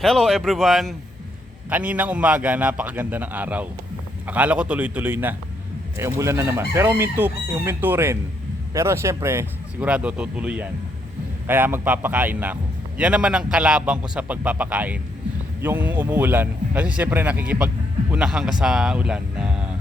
Hello everyone! Kaninang umaga, napakaganda ng araw. Akala ko tuloy-tuloy na. Eh, umulan na naman. Pero uminto, uminto rin. Pero syempre, sigurado tutuloy yan. Kaya magpapakain na ako. Yan naman ang kalabang ko sa pagpapakain. Yung umuulan. Kasi syempre nakikipag-unahan ka sa ulan na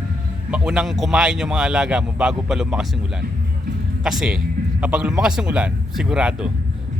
maunang kumain yung mga alaga mo bago pa lumakas yung ulan. Kasi kapag lumakas yung ulan, sigurado,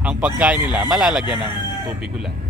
ang pagkain nila malalagyan ng tubig ulan.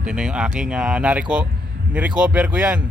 Ito na yung aking uh, nariko, nirecover ko yan.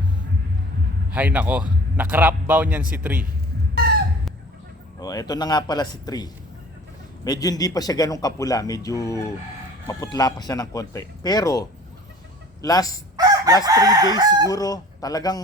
Hay nako, nakrap bound yan si Tree. Oh, ito na nga pala si Tree. Medyo hindi pa siya ganun kapula, medyo maputla pa siya ng konti. Pero last last 3 days siguro talagang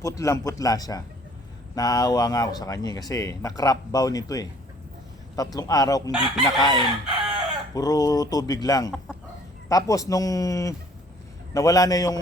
putlang-putla siya. Naawa nga ako sa kanya eh, kasi na-crop bow nito eh. Tatlong araw kung hindi pinakain, puro tubig lang. Tapos nung nawala na yung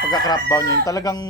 pagka-crop bow niya, yung talagang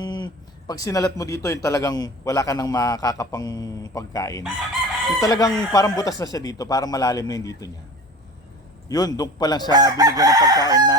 pag sinalat mo dito, yung talagang wala ka nang makakapang pagkain. Yung talagang parang butas na siya dito, parang malalim na yung dito niya. Yun, doon pa lang siya binigyan ng pagkain na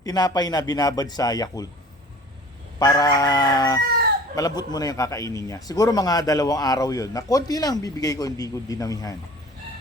tinapay na binabad sa Yakult. Para malambot mo na yung kakainin niya. Siguro mga dalawang araw yun. Na konti lang bibigay ko, hindi ko dinamihan.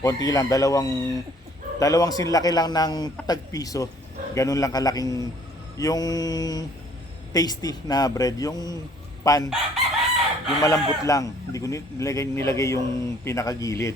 Konti lang, dalawang dalawang sinlaki lang ng tagpiso. Ganun lang kalaking yung tasty na bread, yung pan, yung malambot lang. Hindi ko ni- nilagay, nilagay yung pinakagilid.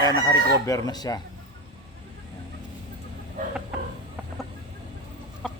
Kaya naka-recover na siya.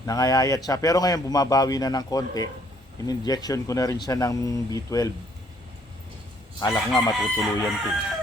Nangayayat siya. Pero ngayon bumabawi na ng konti. In-injection ko na rin siya ng B12. Kala ko nga matutuluyan to.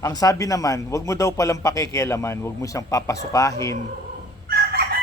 Ang sabi naman, wag mo daw palang pakikialaman, wag mo siyang papasukahin.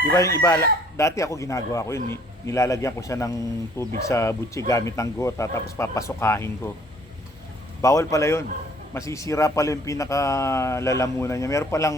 Di ba yung iba, dati ako ginagawa ko yun, ni- nilalagyan ko siya ng tubig sa butsi gamit ng gota, tapos papasukahin ko. Bawal pala yun. Masisira pala yung pinakalalamunan niya. Meron palang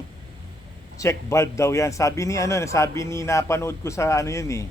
check valve daw yan. Sabi ni ano, sabi ni napanood ko sa ano yun eh,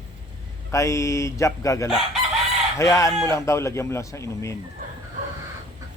kay Jap Gagalak. Hayaan mo lang daw, lagyan mo lang siyang inumin.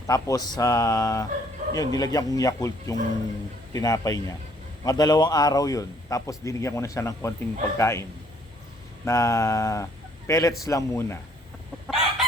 Tapos sa yun, nilagyan kong Yakult yung tinapay niya. Mga dalawang araw yun. Tapos dinigyan ko na siya ng konting pagkain na pellets lang muna.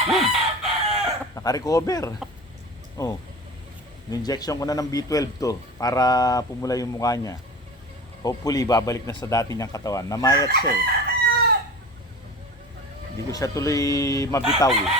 Yun. Naka-recover. Oh. Injection ko na ng B12 to para pumula yung mukha niya. Hopefully, babalik na sa dati niyang katawan. Namayat siya eh. Hindi ko siya tuloy mabitaw eh.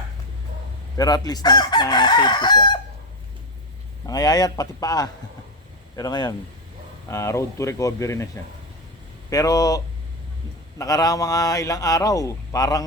Pero at least na, na ko siya. Nangayayat pati paa. Pero ngayon, ah, road to recovery na siya. Pero nakaraang mga ilang araw, parang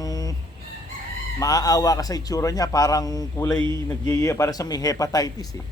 maaawa ka sa itsura niya, parang kulay nagyeye, para sa may hepatitis eh.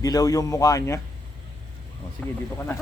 Dilaw yung mukha niya. O, sige, dito ka na.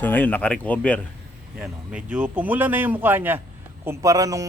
So ngayon, naka-recover. Yan o, medyo pumula na yung mukha niya kumpara nung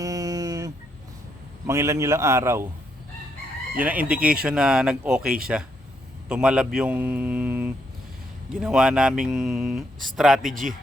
mangilan-ilang araw. Yan ang indication na nag-okay siya. Tumalab yung ginawa naming strategy.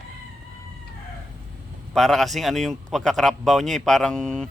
Para kasing ano yung pagka-crop bow niya eh, parang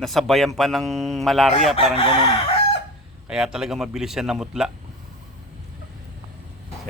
nasabayan pa ng malaria, parang ganun. Kaya talaga mabilis siya namutla.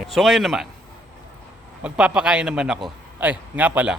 So ngayon naman, magpapakain naman ako. Ay, nga pala.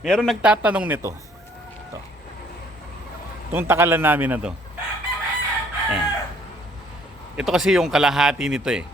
Meron nagtatanong nito. Ito. Itong takalan namin na to. Ayan. Ito kasi yung kalahati nito eh.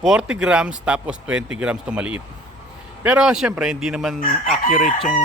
40 grams tapos 20 grams to maliit. Pero syempre, hindi naman accurate yung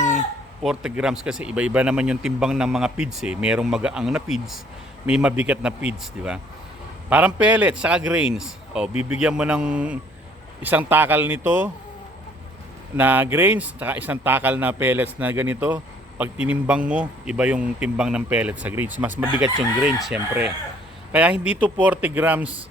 40 grams kasi iba-iba naman yung timbang ng mga feeds eh. Merong magaang na feeds, may mabigat na feeds, di ba? Parang pellets, saka grains. O, bibigyan mo ng isang takal nito na grains, saka isang takal na pellets na ganito. Pag tinimbang mo, iba yung timbang ng pellets sa grains. Mas mabigat yung grains, syempre. Kaya hindi to 40 grams,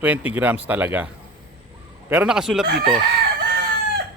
20 grams talaga. Pero nakasulat dito,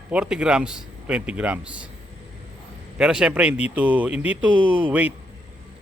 40 grams, 20 grams. Pero syempre hindi to hindi to weight.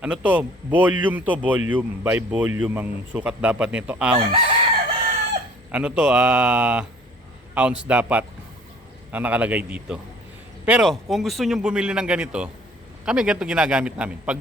Ano to? Volume to, volume. By volume ang sukat dapat nito, ounce. Ano to? Ah, ounce dapat ang nakalagay dito. Pero kung gusto niyo bumili ng ganito, kami ganito ginagamit namin. Pag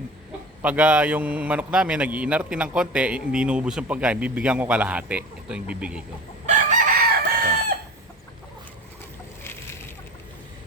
pag ah, yung manok namin nag-iinarte ng konti, hindi inuubos yung pagkain, bibigyan ko kalahati. Ito yung bibigay ko. Ito.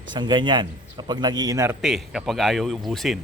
Isang ganyan. Kapag nagiinarte, kapag ayaw ubusin.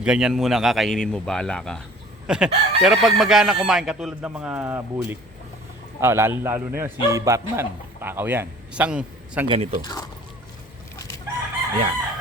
Ganyan muna kakainin mo, bala ka. Pero pag magana kumain, katulad ng mga bulik, ah, lalo, lalo na yun, si Batman, takaw yan. Isang, isang ganito. Ayan.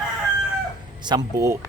Isang buo.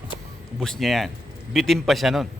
Ubus niya yan. Bitin pa siya nun.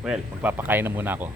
Well, magpapakain na muna ako.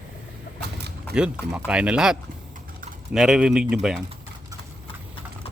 Yun, kumakain na lahat. Naririnig nyo ba yan?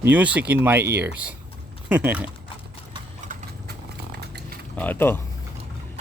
Music in my ears. oh, ito.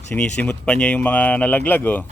Sinisimot pa niya yung mga nalaglag oh.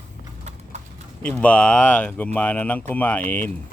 Iba, gumana ng kumain.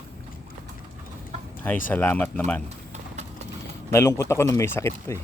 Ay, salamat naman. Nalungkot ako nung may sakit to eh.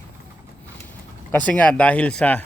Kasi nga dahil sa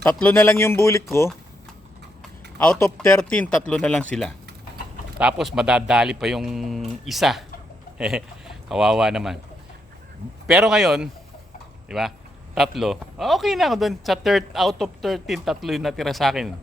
tatlo na lang yung bulik ko, out of 13, tatlo na lang sila. Tapos madadali pa yung isa. Kawawa naman. Pero ngayon, di ba? Tatlo. Okay na ako doon. Sa third, out of 13, tatlo yung natira sa akin.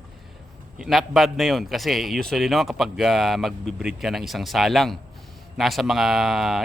Not bad na yun. Kasi usually naman kapag uh, mag-breed ka ng isang salang, nasa mga,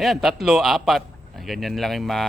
yan, tatlo, apat. Ganyan lang yung ma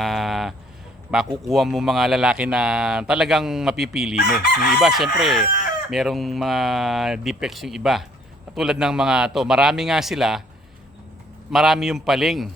makukuha mo mga lalaki na talagang mapipili mo. Yung iba, syempre, merong mga defects yung iba. Katulad ng mga to, marami nga sila, marami yung paling.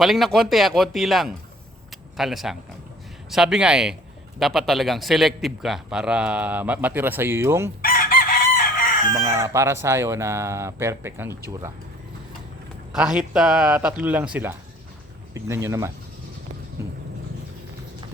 Paling na konti ha, konti lang. Kalasang. Sabi nga eh, dapat talagang selective ka para ma- matira sa iyo yung yung mga para sa iyo na perfect ang itsura. Kahit ah, tatlo lang sila, tignan nyo naman.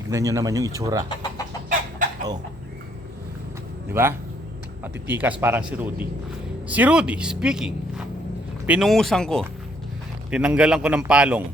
Tignan nyo naman yung itsura. Oh. Di ba? Matitikas parang si Rudy. Si Rudy, speaking, pinungusan ko. Tinanggalan ko ng palong.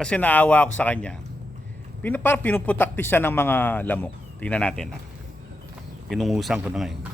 Kasi naawa ako sa kanya. Pina, parang pinuputakti siya ng mga lamok. Tingnan natin. Ha? Pinungusan ko na ngayon.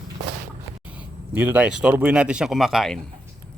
Dito tayo. Storboy natin siyang kumakain.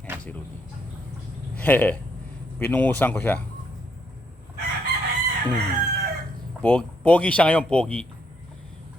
Ayan si Rudy. Hehe. Pinungusan ko siya. Hmm. Pog, pogi siya ngayon, pogi.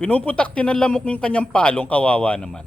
Pinuputakti ng lamok kanyang palong, kawawa naman.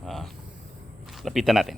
Ah, lapitan natin.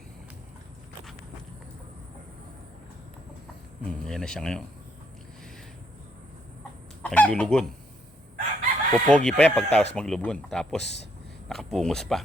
Hmm, yan na siya ngayon. Naglulugon. Pupogi pa yan pagtapos maglubon. Tapos, nakapungos pa.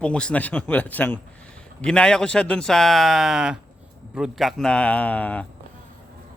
Pungos na siya. Wala siyang... Ginaya ko siya dun sa broodcock na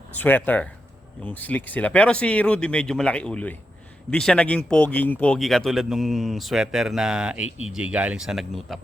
sweater. Yung slick sila. Pero si Rudy medyo malaki ulo eh. Hindi siya naging poging-pogi katulad nung sweater na AEJ galing sa nagnutap.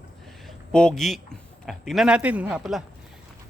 Pogi. Ah, tingnan natin nga pala.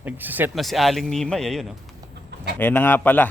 Nagsiset na si Aling Nimay. Ayun oh. Ayan na nga pala.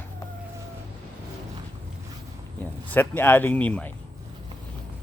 Yan. Set ni Aling Nimay.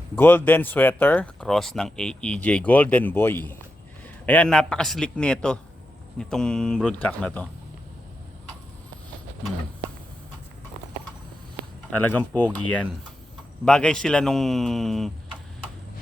Golden sweater, cross ng AEJ Golden Boy. Ayan, napaka-slick nito. Nitong broodcock na to. Hmm. Talagang pogi yan. Bagay sila nung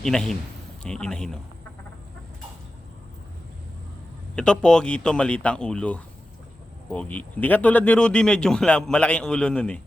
inahin. Yung inahin, oh. Ito pogi ito, malitang ulo. Pogi. Hindi ka tulad ni Rudy, medyo mala- malaking ulo nun eh.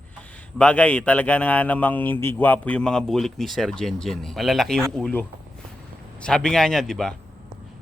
Bagay, talaga na nga namang hindi gwapo yung mga bulik ni Sir Jenjen eh. Malalaki yung ulo. Sabi nga niya, di ba?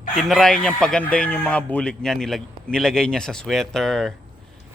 Tinry niyang pagandahin yung mga bulik niya, nilag- nilagay niya sa sweater,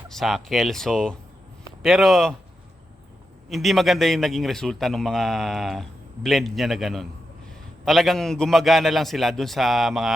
sa kelso. Pero, hindi maganda yung naging resulta ng mga blend niya na ganun. Talagang gumagana lang sila dun sa mga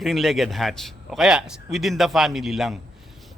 green-legged hatch. O kaya, within the family lang.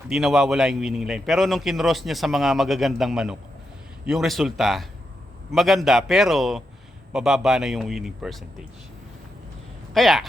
Hindi nawawala yung winning line. Pero nung kinross niya sa mga magagandang manok, yung resulta, maganda pero mababa na yung winning percentage. Kaya,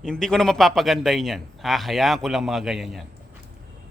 hindi ko na mapapagandahin yan. Hahayaan ko lang mga ganyan yan.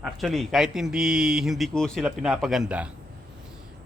Actually, kahit hindi hindi ko sila pinapaganda,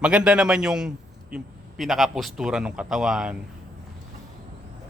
maganda naman yung yung pinaka-postura ng katawan.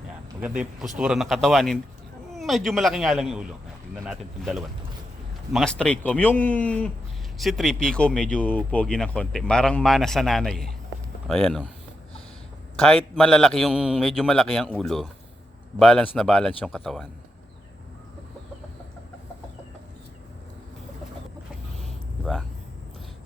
Yan, maganda yung postura ng katawan. Medyo malaki nga lang yung ulo. Tingnan natin itong dalawa. Mga straight comb. Yung si 3P ko medyo pogi ng konti. Marang mana sa nanay eh. Ayan oh. Kahit malalaki yung medyo malaki ang ulo, balance na balance yung katawan. Diba?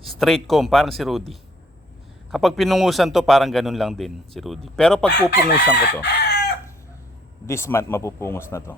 Straight comb, parang si Rudy. Kapag pinungusan to, parang ganun lang din si Rudy. Pero pag pupungusan ko to, this month mapupungos na to.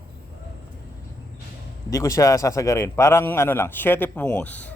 Hindi ko siya sasagarin. Parang ano lang, 7 pungos.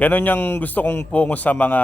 Ganon yung gusto kong pungos sa mga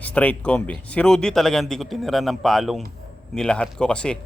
straight comb eh. Si Rudy talagang hindi ko tinira ng palong nilahat ko kasi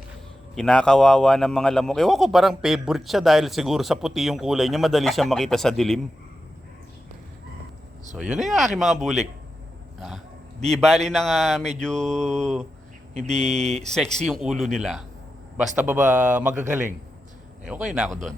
kinakawawa ng mga lamok. Ewan ko parang favorite siya dahil siguro sa puti yung kulay niya madali siyang makita sa dilim. So yun na yung aking mga bulik. Ah, di bali na nga medyo hindi sexy yung ulo nila. Basta ba ba magagaling? Eh okay na ako doon.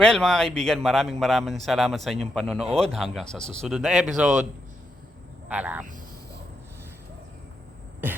Well, mga kaibigan, maraming maraming salamat sa inyong panonood. Hanggang sa susunod na episode. Alam.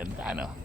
Ganda, no?